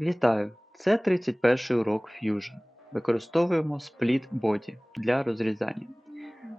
Вітаю! Це 31 урок Fusion. Використовуємо Split Body для розрізання.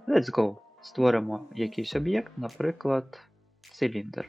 Let's go! Створимо якийсь об'єкт, наприклад, циліндр.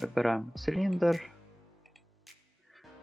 Вибираємо циліндр.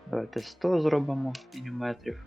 Давайте 100 зробимо міліметрів.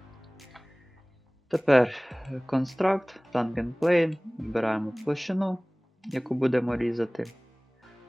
Тепер Construct, Tangent Plane, вибираємо площину, яку будемо різати.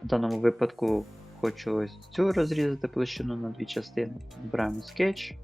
В даному випадку хочу ось цю розрізати площину на дві частини. Вибираємо Sketch,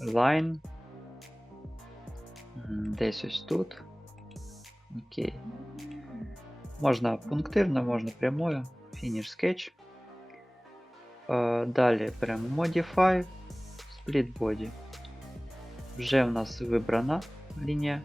Line. Десь ось тут. Окей. Можна пунктирно, можна прямою. Finish Sketch. Е, Далі беремо Modify, Split Body. Вже в нас вибрана лінія.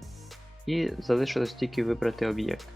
І залишилось тільки вибрати об'єкт.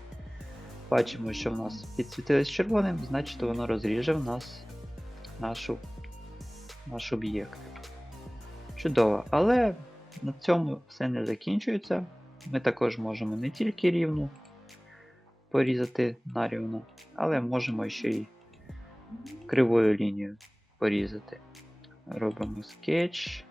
Бачимо, що в нас підсвітилось червоним, значить воно розріже в нас нашу, наш об'єкт. Чудово, але на цьому все не закінчується. Ми також можемо не тільки рівну порізати нарівну, але можемо ще й кривою лінію порізати. Робимо скетч.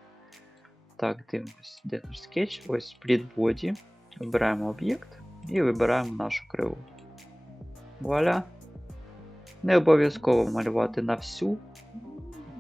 Так, дивимось, де наш скетч. Ось Split Body. Вибираємо об'єкт і вибираємо нашу криву. Вуаля. Не обов'язково малювати на всю.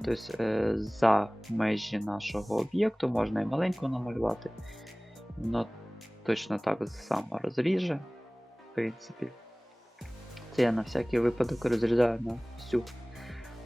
Тобто е, за межі нашого об'єкту можна і маленько намалювати. Воно точно так само розріже. В принципі. Це я на всякий випадок розрізаю на всю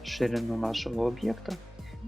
ширину нашого об'єкта.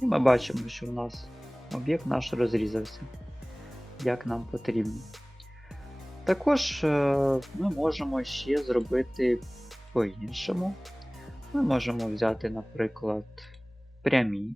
І ми бачимо, що в нас об'єкт наш розрізався, як нам потрібно. Також е, ми можемо ще зробити по-іншому. Ми можемо взяти, наприклад, прямі.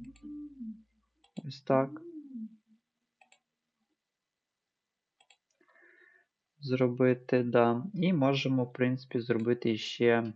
Ось так. Зробити, да. І можемо, в принципі, зробити ще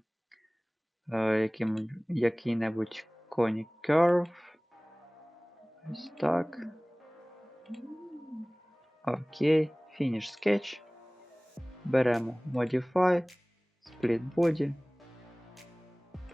е, який-небудь conic curve. Ось так. Окей. Finish sketch. Беремо Modify, Split Body,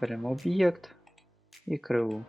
беремо об'єкт і криву.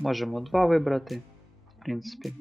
Можемо два вибрати, в принципі.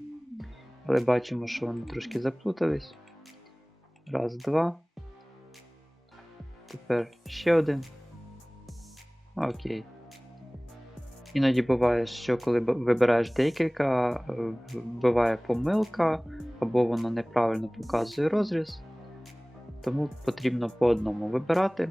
Але бачимо, що вони трошки заплутались. Раз, два. Тепер ще один. Окей. Іноді буває, що коли вибираєш декілька, буває помилка, або воно неправильно показує розріз. Тому потрібно по одному вибирати.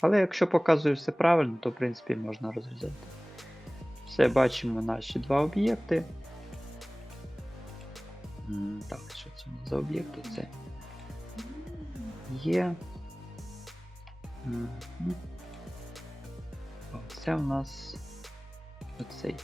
Але якщо показує все правильно, то в принципі можна розрізати. Все, бачимо наші два об'єкти. Так, що це за об'єкти? Це є. Мгм. Це у нас оцей.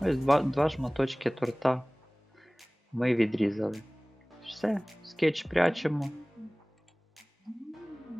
Ось два, два шматочки торта ми відрізали. Все, скетч прячемо.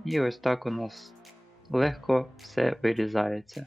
І ось так у нас легко все вирізається.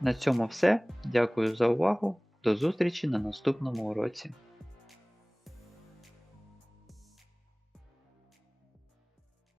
На цьому все. Дякую за увагу. До зустрічі на наступному уроці.